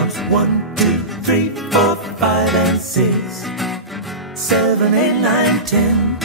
counts one, two, three, four, five, and six, seven, eight, nine, ten.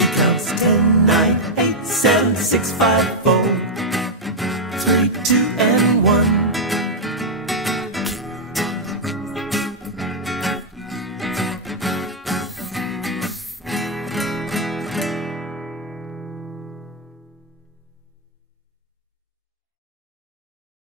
It counts ten, nine, eight, seven, six, five, four.